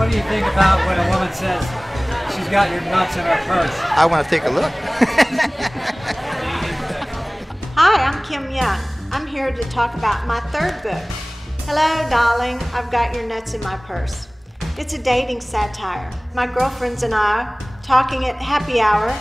What do you think about when a woman says she's got your nuts in her purse? I want to take a look. Hi, I'm Kim Young. I'm here to talk about my third book. Hello, Dahling, I've got your nuts in my purse. It's a dating satire. My girlfriends and I, talking at happy hour,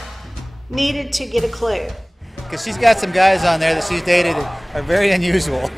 needed to get a clue. Because she's got some guys on there that she's dated that are very unusual.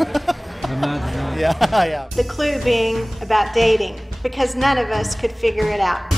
yeah, yeah. The clue being about dating, because none of us could figure it out.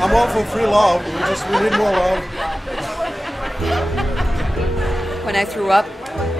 I'm all for free love. We just we need more love. When I threw up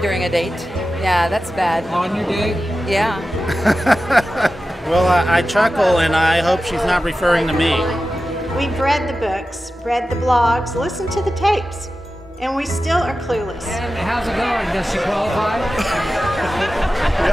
during a date. Yeah, that's bad. On your date? Yeah. Well, I, I chuckle and I hope she's not referring to me. We've read the books, read the blogs, listened to the tapes, and we still are clueless. And how's it going? Does she qualify?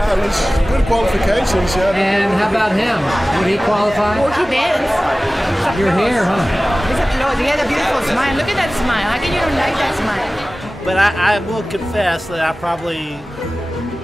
Yeah, it was good qualifications. Yeah. And how about him? Would he qualify? Oh, he dance. You're here, huh? He's applause. He has a beautiful smile. Look at that smile. How can you don't like that smile? But I, I will confess that I probably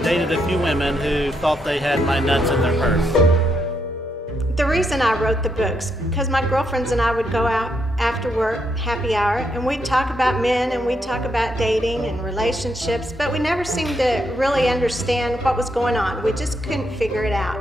dated a few women who thought they had my nuts in their purse. The reason I wrote the books, because my girlfriends and I would go out after work, happy hour, and we'd talk about men and we'd talk about dating and relationships, but we never seemed to really understand what was going on. We just couldn't figure it out.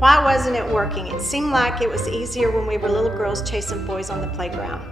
Why wasn't it working? It seemed like it was easier when we were little girls chasing boys on the playground.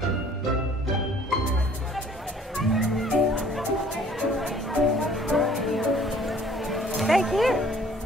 Thank you.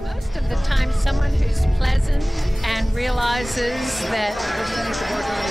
Most of the time, someone who's pleasant and realizes that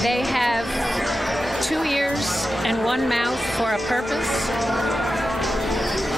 they have two ears and one mouth for a purpose.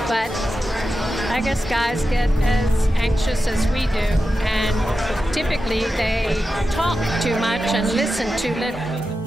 But I guess guys get as anxious as we do, and typically they talk too much and listen too little.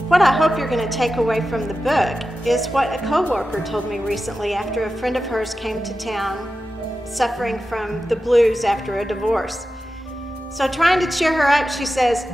What I hope you're going to take away from the book is what a coworker told me recently after a friend of hers came to town suffering from the blues after a divorce. So, trying to cheer her up, she says,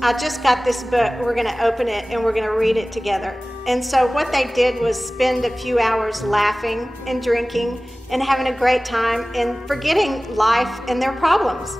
I just got this book. We're going to open it and we're going to read it together. And so, what they did was spend a few hours laughing and drinking and having a great time and forgetting life and their problems.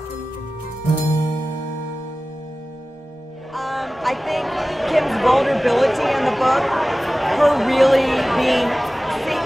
Um, I think Kim's vulnerability in the book, her really being,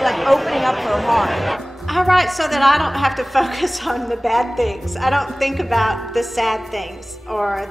like opening up her heart. I write so that I don't have to focus on the bad things. I don't think about the sad things or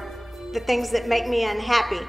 the things that make me unhappy.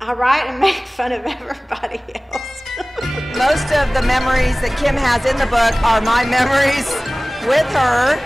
I write and make fun of everybody else. Most of the memories that Kim has in the book are my memories with her.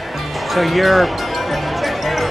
So you're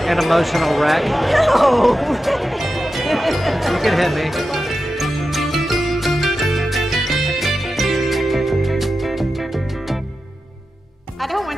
an emotional wreck? No. You can hit me.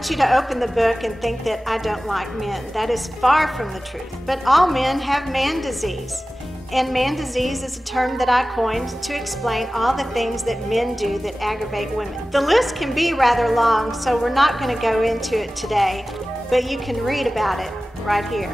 Want you to open the book and think that I don't like men. That is far from the truth. But all men have man disease. And man disease is a term that I coined to explain all the things that men do that aggravate women. The list can be rather long, so we're not going to go into it today, but you can read about it right here.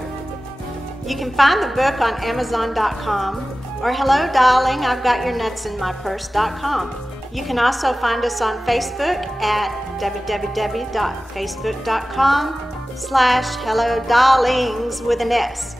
You can find the book on Amazon.com or Hello Dahling, I've got your nuts in my purse.com. You can also find us on Facebook at www.facebook.com slash hello darlings with an S.